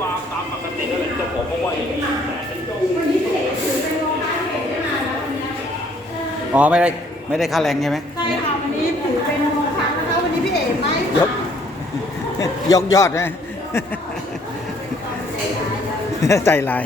ฟาร์มตามปกตินั่นแหละเจ้าของเขาว่าอย่างนี้อ๋อไม่ได้ไม่ได้ค่าแรงใช่ไหมใช่ค่ะวันนี้ถือเป็นโมฆะนะคะวันนี้พี่เอ๋ไม่ยกยกยอดนะใจลาย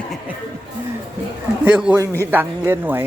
เดี๋ยวกูไม่มีตังค์เล่นหน่วย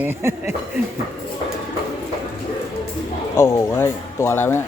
โอ้โหเฮ้ย ตัวอะไรวะเนี่ย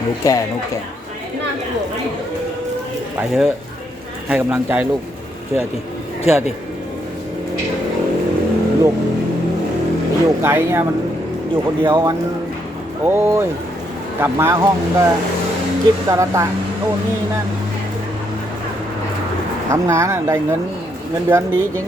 หนูแก่หนูแก่น่ากลัวมาก ไปเถอะ ให้กำลังใจลูก เชื่อทีเชื่อทีลูกอยู่ไกลเนี่ยมันอยู่คนเดียวมัน โอ้ย กลับมาห้องก็คิดตะระตะโน่นนี่นั่นทำงานได้เงินเงินเดือนดีจริง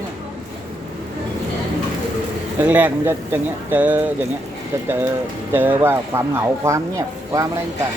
แรกๆมันจะอย่างเงี้ยเจออย่างเงี้ยจะเจอเจอว่าความเหงาความเงียบความอะไรต่าง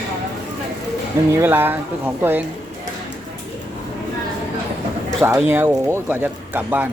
ไม่มีเวลาเป็นของตัวเอง สาวเฮียโอ้กว่าจะกลับบ้าน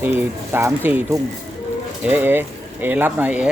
สี่สามสี่ทุ่มเอ๋เอ๋เอ๋รับหน่อยเอ๋